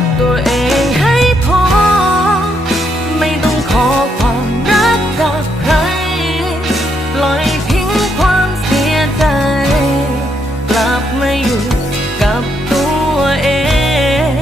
กตัวเองให้พอ ไม่ต้องขอความรักจากใคร ปล่อยทิ้งความเสียใจ กลับมาอยู่กับตัวเอง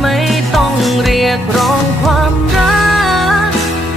ไม่ต้องเรียกร้องความรัก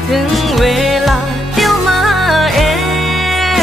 ถึงเวลาเดี๋ยวมาเอ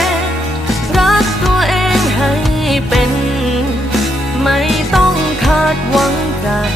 ง รักตัวเองให้เป็น ไม่ต้องคาดหวังจาก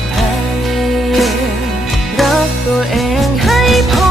พอ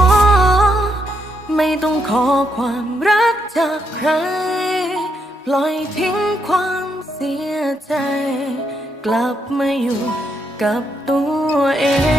ไม่ต้องขอความรักจากใคร ปล่อยทิ้งความเสียใจ กลับมาอยู่กับตัวเอง